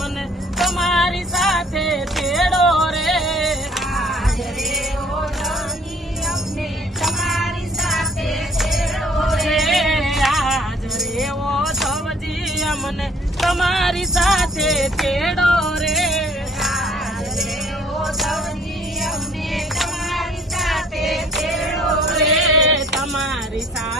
મને તમારી સાથે તેડો રે. હાજર એવો સમજી અમને તમારી સાથે તેડો રે.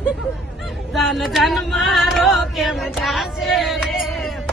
ધન ધન મારો કેમ જાશે રે?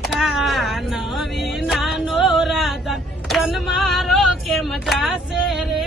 કાન વિના નો રાધન ધન મારો કેમ જાશે રે?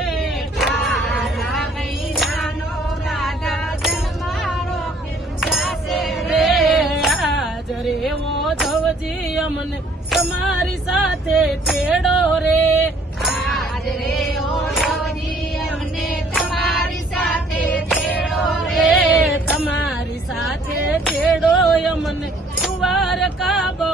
રે ઓ ધવજી અમને તમારી સાથે તેડો રે.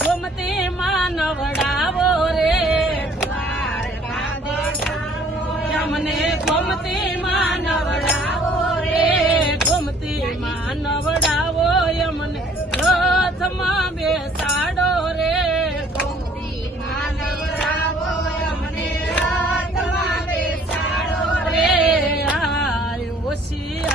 ગોમતે માનવડા